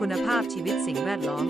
คุณภาพชีวิตสิ่งแวดล้อม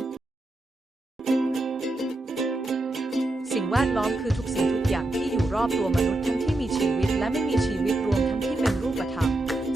สิ่งแวดล้อมคือทุกสิ่งทุกอย่างที่อยู่รอบตัวมนุษย์ทั้งที่มีชีวิตและไม่มีชีวิตรวมทั้งที่เป็นรูปธรรม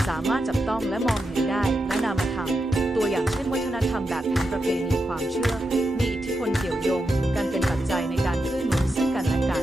สามารถจับต้องและมองเห็นได้และนามธรรม ตัวอย่างเช่นวัฒนธรรมแบบแผนประเพณีความเชื่อ มีอิทธิพลเกี่ยวโยงกันเป็นปัจจัยในการเกื้อหนุนซึ่งกันและกัน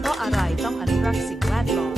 เพราะอะไรต้องอนุรักษ์สิ่งแวดล้อม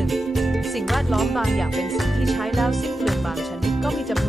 1. สิ่งแวดล้อมบางอย่างเป็นสิ่งที่ใช้แล้วสิ้นเปลืองบางชนิดก็มีจำ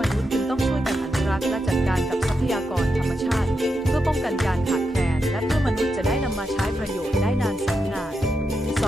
มนุษย์จึงต้องช่วยกันอนุรักษ์และจัดการกับทรัพยากรธรรมชาติ เพื่อป้องกันการขาดแคลน และเพื่อมนุษย์จะได้นำมาใช้ประโยชน์ได้นานแสนนาน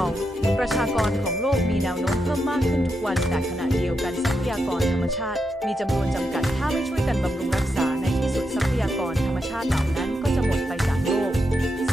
2. ประชากรของโลกมีแนวโน้มเพิ่มมากขึ้นทุกวันแต่ขณะเดียวกันทรัพยากรธรรมชาติ มีจำนวนจำกัดถ้าไม่ช่วยกันบำรุงรักษาในที่สุดทรัพยากรธรรมชาติเหล่านั้นก็จะหมดไปจากโลก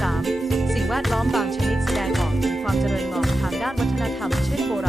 3. สิ่งแวดล้อมบางชนิดแสดงออกถึงความเจริญงอกทางด้านวัฒนธรรมเช่นโบร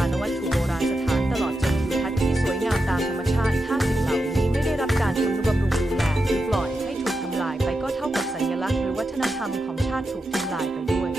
าณ รรมของชาติถูกทำลายไปด้วย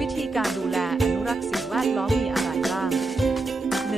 วิธีการดูแลอนุรักษ์สิ่งแวดล้อมมีอะไรบ้าง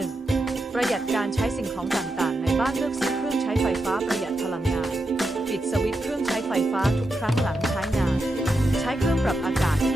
1. ประหยัดการใช้สิ่งของต่างๆ ในบ้านเลือกซื้อเครื่องใช้ไฟฟ้าประหยัดพลังงาน ปิดสวิตช์เครื่องใช้ไฟฟ้าทุกครั้งหลังใช้งาน ใช้เครื่องปรับอากาศที่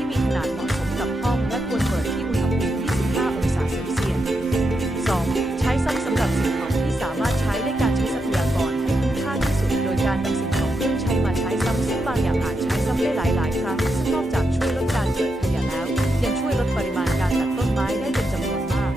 ้หลายๆครั้งซึ่งนอกจากช่วยลดการเกิดขยะแล้ว ยังช่วยลดปริมาณการตัดต้นไม้ได้เป็นจำนวนมาก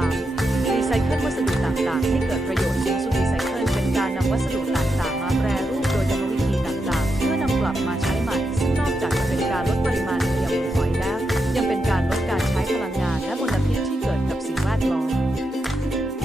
3. รีไซเคิลวัสดุต่างๆ ให้เกิดประโยชน์สูงสุดรีไซเคิลเป็นการนำวัสดุต่างๆ มาแปรรูปโดยกรรมวิธีต่างๆ เพื่อนำกลับมาใช้ใหม่ ซึ่งนอกจากจะเป็นการลดปริมาณขยะมูลฝอยแล้ว ยังเป็นการลดการใช้พลังงานและมลพิษที่เกิดกับสิ่งแวดล้อม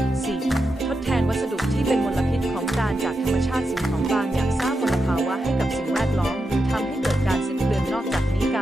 4. ทดแทนวัสดุที่เป็นมลพิษของการจากธรรมชาติสิ่ง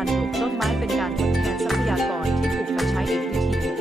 การปลูกต้นไม้เป็นการทดแทนทรัพยากรที่ถูกมาใช้อีกวิธีหนึ่ง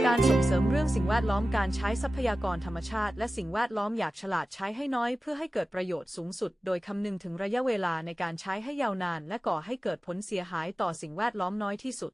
5. การส่งเสริมเรื่องสิ่งแวดล้อมการใช้ทรัพยากรธรรมชาติ และสิ่งแวดล้อมอยากฉลาดใช้ให้น้อยเพื่อให้เกิดประโยชน์สูงสุด โดยคำนึงถึงระยะเวลาในการใช้ให้ยาวนาน และก่อให้เกิดผลเสียหายต่อสิ่งแวดล้อมน้อยที่สุด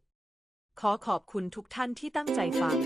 ขอขอบคุณทุกท่านที่ตั้งใจฟัง